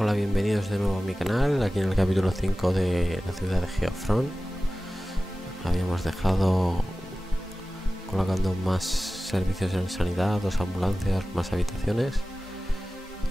Hola, bienvenidos de nuevo a mi canal, aquí en el capítulo 5 de la ciudad de Geofront. Habíamos dejado colocando más servicios en sanidad, dos ambulancias, más habitaciones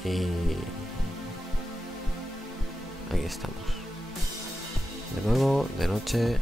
y aquí estamos. De nuevo, de noche,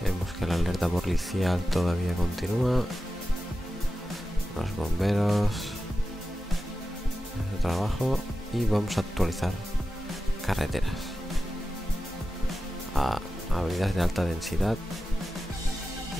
vemos que la alerta policial todavía continúa. Los bomberos trabajo y vamos a actualizar carreteras. A avenidas de alta densidad.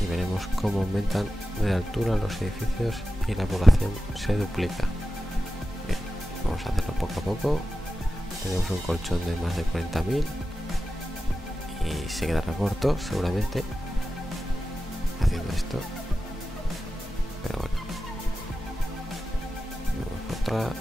Y veremos cómo aumentan de altura los edificios y la población se duplica. Vamos a hacerlo poco a poco. Tenemos un colchón de más de 40.000 y se quedará corto seguramente haciendo esto. Pero bueno. Otra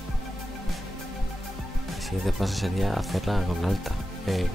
sería hacerla con alta eh,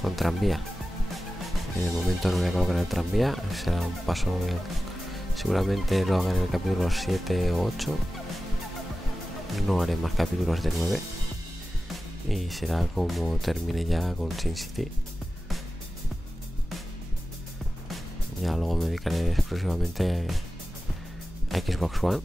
con tranvía. De momento no voy a colocar el tranvía será un paso seguramente lo haga en el capítulo 7 o 8 no haré más capítulos de 9 y será como termine ya con Sin City. Ya luego me dedicaré exclusivamente a Xbox One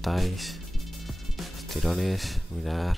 notáis los tirones mirar.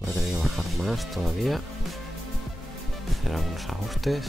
Voy a tener que bajar más todavía. Hacer algunos ajustes.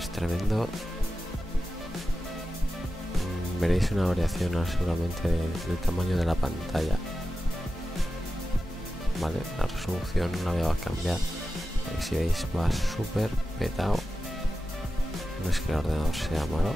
Es tremendo. Mm, veréis una variación seguramente de- del tamaño de la pantalla. Vale la resolución la voy a cambiar. Si veis va súper petado no es que el ordenador sea malo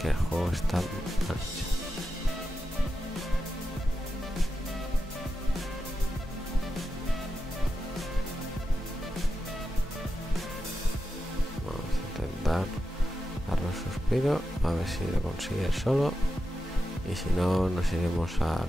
que el juego está mal. Hecho. vamos a intentar darle un suspiro a ver si lo consigue solo. Y si no nos iremos a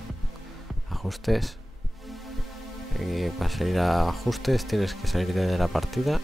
ajustes. Para salir a ajustes tienes que salir de la partida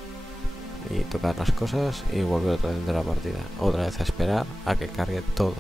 las cosas y volver otra vez de la partida. Otra vez a esperar a que cargue todo.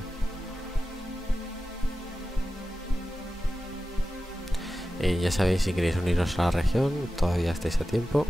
Y ya sabéis si queréis uniros a la región todavía estáis a tiempo.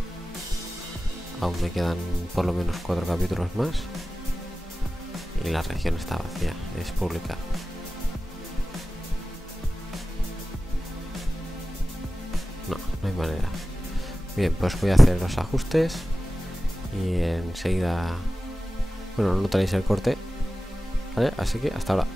Aún me quedan por lo menos cuatro capítulos más. Y la región está vacía es pública. No, no hay manera. Bien pues voy a hacer los ajustes y enseguida bueno no notaréis el corte así que hasta ahora.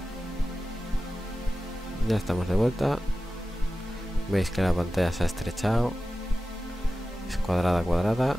Ya estamos de vuelta. Veis que la pantalla se ha estrechado. Es cuadrada cuadrada.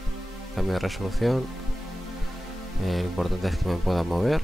Cambio de resolución. Eh, lo importante es que me pueda mover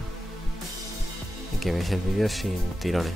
y que veáis el vídeo sin tirones.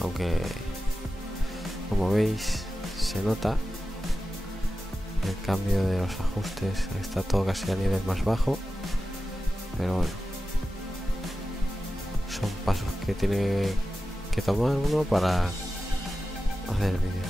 Aunque como veis se nota el cambio de los ajustes está todo casi a nivel más bajo pero bueno. Son pasos que tiene que tomar uno para hacer el vídeo.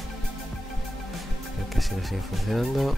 Creo que así no sigue funcionando.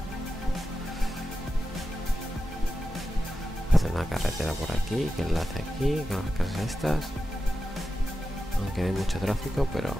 Hacer una carretera por aquí que enlace aquí con las casas estas. Aunque hay mucho tráfico pero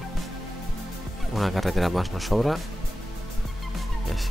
una carretera más nos sobra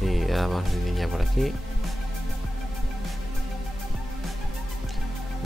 y así da más vidilla por aquí.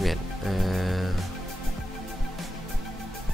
Bien eh,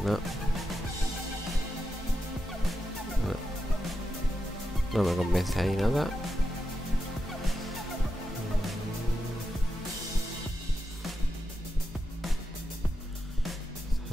no. no. Me convence ahí nada.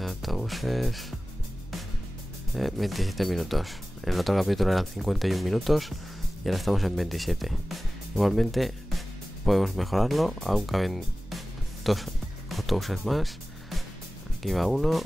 Autobuses eh, 27 minutos. En el otro capítulo eran 51 minutos y ahora estamos en 27 igualmente podemos mejorarlo aún caben dos autobuses más. Aquí va uno.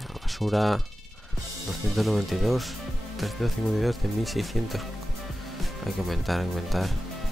La basura 292 352 de 1600 hay que aumentar aumentar.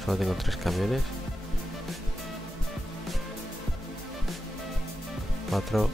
Solo tengo tres camiones. Cuatro.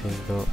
Cinco.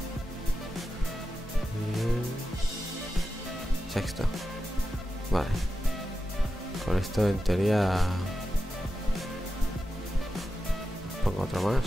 Y un sexto. Vale. Con esto en teoría pongo otro más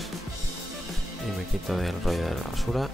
y me quito del rollo de la basura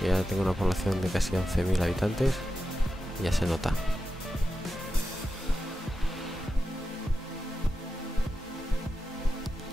y ya tengo una población de casi 11.000 habitantes y ya se nota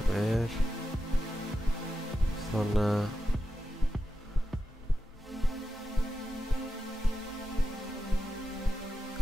ver. Zona.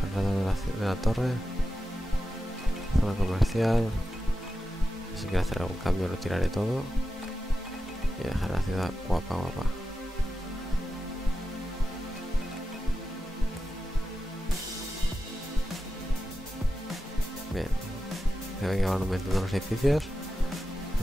Alrededor de la, de la torre. Zona comercial. Si quiero hacer algún cambio lo tiraré todo. Y dejar la ciudad guapa guapa. Bien. Se ven que van aumentando los edificios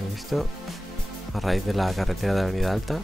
he visto a raíz de la carretera de avenida alta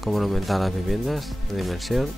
cómo han aumentado las viviendas de dimensión.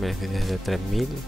Beneficios de 3000 bien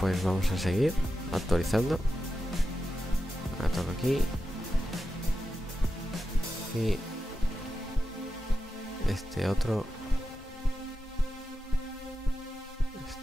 pues vamos a seguir actualizando. Ahora aquí. Y este otro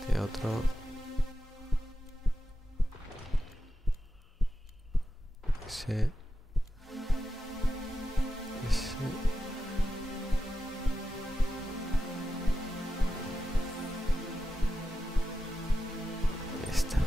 este otro. Ese ese esta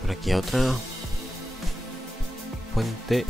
por aquí otra. Puente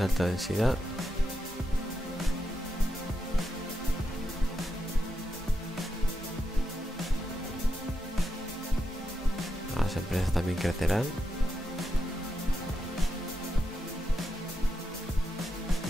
de alta densidad. Las empresas también crecerán.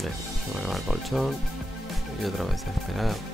Bien, se el colchón y otra vez a esperar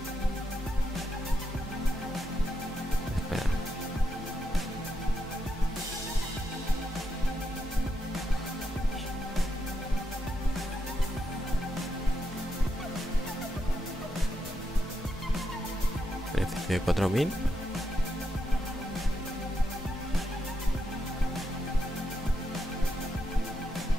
de 4000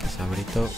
Casabrito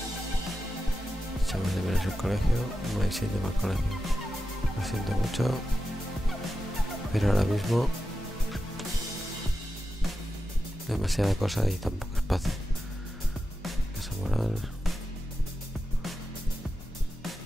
echamos de menos el colegio. No hay sitio más colegio lo siento mucho. Pero ahora mismo demasiada cosa y tan poco espacio. Casa moral.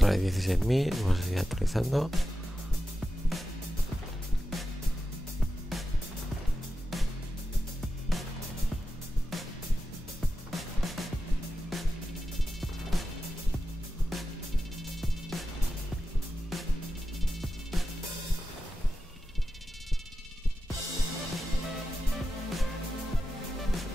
Ray 16.000 vamos a seguir actualizando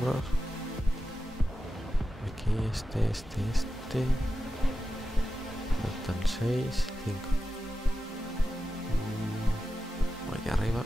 Aquí este, este, este. Faltan seis, cinco. Mm, Aquí arriba.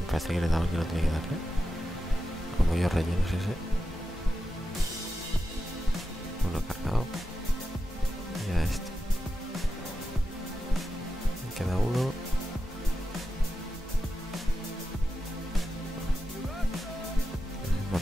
Me parece que le he dado que no tiene que darle. Como yo relleno es ese. Uno cargado. Y a este. Queda uno.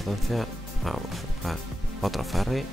Importancia. Vamos a buscar otro ferry.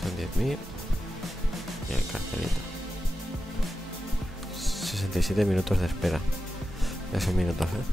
Son 10.000. Y el cartelito. 67 minutos de espera. Ya son minutos, ¿eh?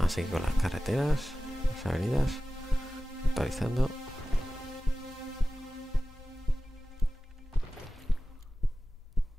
Así con las carreteras, las avenidas, actualizando.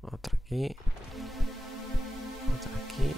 Otra aquí. Aquí.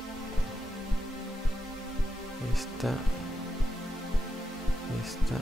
Esta. Esta.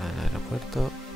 Al aeropuerto.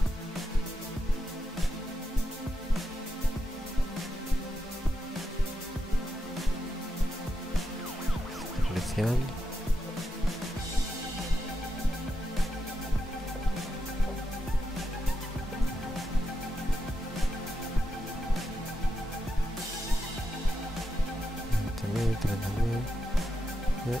30.000. Eh.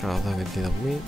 Cada 22.000.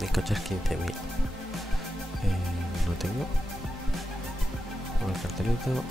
Mis coches 15.000. Eh, no tengo. Con el cartelito.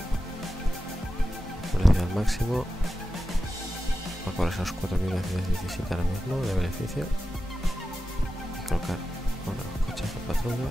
Precio al máximo. Voy a cobrar esos 4.917 ahora mismo de beneficio. Y colocar, bueno, coches de patrulla.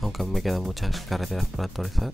Aunque aún me quedan muchas carreteras por actualizar.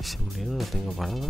Ese mulino lo tengo parado.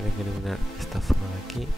Tener que eliminar esta zona de aquí.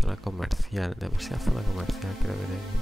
Zona comercial. Demasiada zona comercial creo que tengo.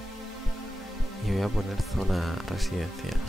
Y voy a poner zona residencial.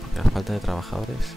Porque la falta de trabajadores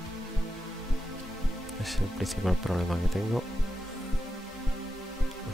es el principal problema que tengo.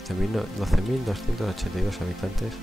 12.282 habitantes.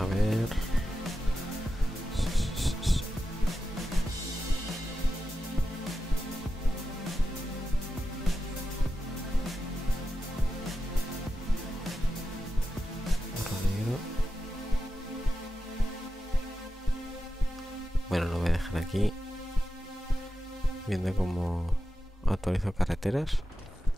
A ver. Bueno, lo voy a dejar aquí. Viendo cómo actualizo carreteras,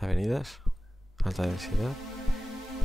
avenidas, alta densidad.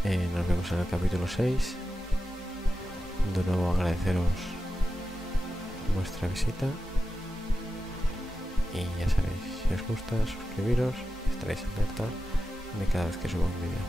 Eh, nos vemos en el capítulo 6. De nuevo agradeceros vuestra visita. Y ya sabéis, si os gusta, suscribiros, estaréis alerta de cada vez que subo un vídeo.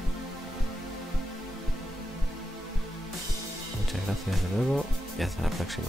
Muchas gracias de nuevo y hasta la próxima.